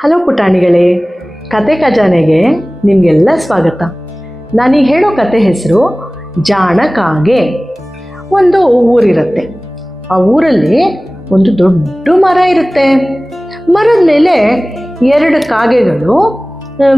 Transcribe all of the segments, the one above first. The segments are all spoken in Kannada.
ಹಲೋ ಪುಟಾಣಿಗಳೇ, ಕತೆ ಖಜಾನೆಗೆ ನಿಮಗೆಲ್ಲ ಸ್ವಾಗತ. ನಾನೀಗ ಹೇಳೋ ಕತೆ ಹೆಸರು ಜಾಣ ಕಾಗೆ ಒಂದು ಊರಿರುತ್ತೆ. ಆ ಊರಲ್ಲಿ ಒಂದು ದೊಡ್ಡ ಮರ ಇರುತ್ತೆ. ಮರದ ಮೇಲೆ ಎರಡು ಕಾಗೆಗಳು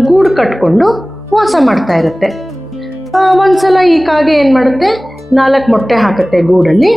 ಗೂಡು ಕಟ್ಕೊಂಡು ವಾಸ ಮಾಡ್ತಾ ಇರುತ್ತೆ. ಒಂದ್ಸಲ ಈ ಕಾಗೆ ಏನು ಮಾಡುತ್ತೆ? ನಾಲ್ಕು ಮೊಟ್ಟೆ ಹಾಕುತ್ತೆ ಗೂಡಲ್ಲಿ.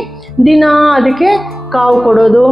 ದಿನ ಅದಕ್ಕೆ ಕಾವು ಕೊಡೋದು,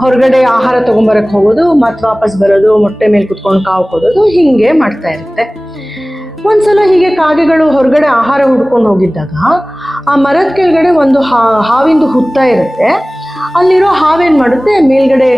ಹೊರಗಡೆ ಆಹಾರ ತೊಗೊಂಬರಕ್ಕೆ ಹೋಗೋದು, ಮತ್ತೆ ವಾಪಸ್ ಬರೋದು, ಮೊಟ್ಟೆ ಮೇಲೆ ಕುತ್ಕೊಂಡು ಕಾವು ಕೊಡೋದು ಹೀಗೆ ಮಾಡ್ತಾ ಇರುತ್ತೆ. ಒಂದ್ಸಲ ಹೀಗೆ ಕಾಗೆಗಳು ಹೊರಗಡೆ ಆಹಾರ ಹುಡ್ಕೊಂಡು ಹೋಗಿದ್ದಾಗ ಆ ಮರದ ಕೆಳಗಡೆ ಒಂದು ಹಾವಿಂದು ಹುತ್ತ ಇರುತ್ತೆ. ಅಲ್ಲಿರೋ ಹಾವೇನು ಮಾಡುತ್ತೆ? ಮೇಲ್ಗಡೆ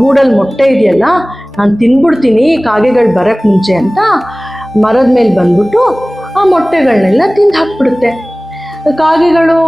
ಗೂಡಲ್ಲಿ ಮೊಟ್ಟೆ ಇದೆಯಲ್ಲ, ನಾನು ತಿನ್ಬಿಡ್ತೀನಿ, ಕಾಗೆಗಳು ಬರೋಕ್ಕೆ ಮುಂಚೆ ಅಂತ ಮರದ ಮೇಲೆ ಬಂದ್ಬಿಟ್ಟು ಆ ಮೊಟ್ಟೆಗಳನ್ನೆಲ್ಲ ತಿಂದು ಹಾಕ್ಬಿಡುತ್ತೆ. ಕಾಗೆಗಳು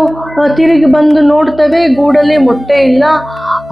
ತಿರುಗಿ ಬಂದು ನೋಡ್ತವೆ, ಗೂಡಲ್ಲಿ ಮೊಟ್ಟೆ ಇಲ್ಲ.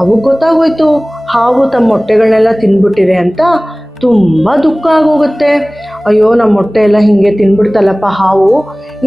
ಅವು ಗೊತ್ತಾಗೋಯ್ತು, ಹಾವು ತಮ್ಮ ಮೊಟ್ಟೆಗಳನ್ನೆಲ್ಲ ತಿಂದ್ಬಿಟ್ಟಿದೆ ಅಂತ ತುಂಬ ದುಃಖ ಆಗೋಗುತ್ತೆ. ಅಯ್ಯೋ ನಮ್ಮ ಮೊಟ್ಟೆ ಎಲ್ಲ ಹಿಂಗೆ ತಿನ್ಬಿಡ್ತಲ್ಲಪ್ಪ ಹಾವು.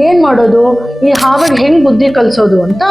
ಏನು ಮಾಡೋದು? ಈ ಹಾವಾಗ ಹೆಂಗೆ ಬುದ್ಧಿ ಕಲಿಸೋದು ಅಂತ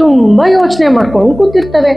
ತುಂಬ ಯೋಚನೆ ಮಾಡ್ಕೊಂಡು ಕೂತಿರ್ತವೆ.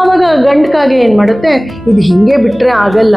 ಆವಾಗ ಗಂಡು ಕಾಗೆ ಏನು ಮಾಡುತ್ತೆ? ಇದು ಹಿಂಗೆ ಬಿಟ್ಟರೆ ಆಗಲ್ಲ.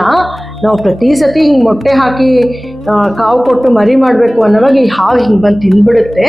ನಾವು ಪ್ರತಿ ಸತಿ ಹಿಂಗೆ ಮೊಟ್ಟೆ ಹಾಕಿ ಕಾವು ಕೊಟ್ಟು ಮರಿ ಮಾಡಬೇಕು ಅನ್ನೋವಾಗ ಈ ಹಾವು ಹಿಂಗೆ ಬಂದು ತಿಂದ್ಬಿಡುತ್ತೆ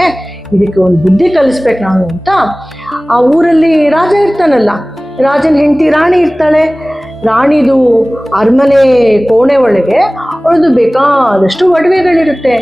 ಇದಕ್ಕೆ ಒಂದು ಬುದ್ಧಿ ಕಲಿಸ್ಬೇಕು ನಾನು ಅಂತ, ಆ ಊರಲ್ಲಿ ರಾಜ ಇರ್ತಾನಲ್ಲ, ರಾಜನ ಹೆಂಡತಿ ರಾಣಿ ಇರ್ತಾಳೆ, ರಾಣಿದು ಅರಮನೆ ಕೋಣೆ ಒಳಗೆ ಅವಳದು ಬೇಕಾದಷ್ಟು ಒಡವೆಗಳಿರುತ್ತೆ.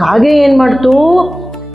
ಕಾಗೆ ಏನು ಮಾಡ್ತು?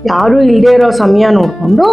ಯಾರೂ ಇಲ್ಲದೆ ಇರೋ ಸಮಯ ನೋಡಿಕೊಂಡು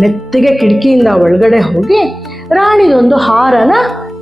ಮೆತ್ತಗೆ ಕಿಟಕಿಯಿಂದ ಒಳಗಡೆ ಹೋಗಿ ರಾಣಿದೊಂದು ಹಾರನ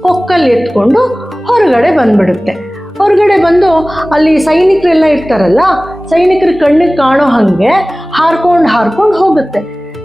ಕೊಕ್ಕಲ್ಲಿ ಎತ್ಕೊಂಡು ಹೊರಗಡೆ ಬಂದ್ಬಿಡುತ್ತೆ. ಹೊರಗಡೆ ಬಂದು ಅಲ್ಲಿ ಸೈನಿಕರೆಲ್ಲ ಇರ್ತಾರಲ್ಲ ಸೈನಿಕರ ಕಣ್ಣಿಗೆ ಕಾಣೋ ಹಾಗೆ ಹಾರ್ಕೊಂಡು ಹಾರ್ಕೊಂಡು ಹೋಗುತ್ತೆ.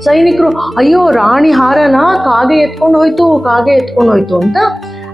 ಸೈನಿಕರು, ಅಯ್ಯೋ, ರಾಣಿ ಹಾರನ, ಕಾಗೆ ಎತ್ಕೊಂಡು ಹೋಯ್ತು, ಕಾಗೆ ಎತ್ಕೊಂಡು ಹೋಯ್ತು ಅಂತ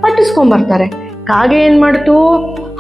ಅಟ್ಟಿಸ್ಕೊಂಬರ್ತಾರೆ ಕಾಗೆ ಏನು ಮಾಡ್ತು?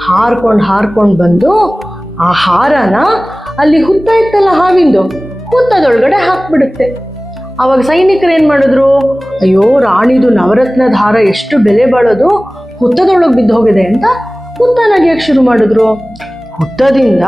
ಹಾರ್ಕೊಂಡು ಹಾರ್ಕೊಂಡು ಬಂದು ಆ ಹಾರನ ಅಲ್ಲಿ ಹುತ್ತ ಇತ್ತಲ್ಲ ಹಾವಿಂದು, ಹುತ್ತದೊಳಗಡೆ ಹಾಕ್ಬಿಡುತ್ತೆ. ಅವಾಗ ಸೈನಿಕರು ಏನು ಮಾಡಿದ್ರು? ಅಯ್ಯೋ, ರಾಣಿದು ನವರತ್ನದ ಹಾರ ಎಷ್ಟು ಬೆಲೆ ಬಾಳೋದು, ಹುತ್ತದೊಳಗೆ ಬಿದ್ದು ಹೋಗಿದೆ ಅಂತ ಹುತ್ತ ನಗಿಯಕ್ಕೆ ಶುರು ಮಾಡಿದ್ರು. ಹುತ್ತದಿಂದ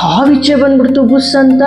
ಹಾವಿಚ್ಚೆ ಬಂದ್ಬಿಡ್ತು ಬುಸ್ ಅಂತ.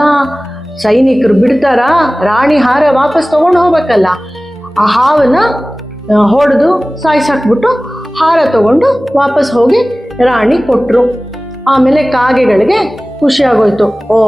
ಸೈನಿಕರು ಬಿಡ್ತಾರ? ರಾಣಿ ಹಾರ ವಾಪಸ್ ತಗೊಂಡು ಹೋಗ್ಬೇಕಲ್ಲ. ಆ ಹಾವನ್ನ ಹೊಡೆದು ಸಾಯಿಸಾಕ್ಬಿಟ್ಟು ಹಾರ ತಗೊಂಡು ವಾಪಸ್ ಹೋಗಿ ರಾಣಿ ಕೊಟ್ಟರು ಆಮೇಲೆ ಕಾಗೆಗಳಿಗೆ ಖುಷಿ ಆಗೋಯ್ತು ಓ,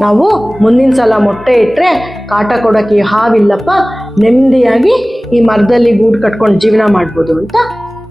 ನಾವು ಮುಂದಿನ ಸಲ ಮೊಟ್ಟೆ ಇಟ್ಟರೆ ಕಾಟ ಕೊಡೋಕ್ಕೆ ಹಾವಿಲ್ಲಪ್ಪ, ನೆಮ್ಮದಿಯಾಗಿ ಈ ಮರದಲ್ಲಿ ಗೂಡು ಕಟ್ಕೊಂಡು ಜೀವನ ಮಾಡ್ಬೋದು ಅಂತ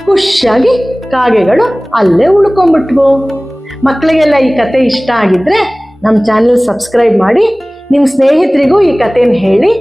ಖುಷಿಯಾಗಿ ಕಾಗೆಗಳು ಅಲ್ಲೇ ಉಳ್ಕೊಂಬಿಟ್ವು ಮಕ್ಕಳಿಗೆಲ್ಲ ಈ ಕತೆ ಇಷ್ಟ ಆಗಿದ್ರೆ ನಮ್ಮ ಚಾನೆಲ್ ಸಬ್ಸ್ಕ್ರೈಬ್ ಮಾಡಿ, ನಿಮ್ಮ ಸ್ನೇಹಿತರಿಗೂ ಈ ಕಥೆನ ಹೇಳಿ.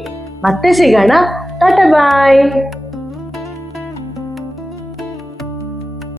ಮತ್ತೆ ಸಿಗೋಣ. ಟಾಟಾ ಬಾಯ್.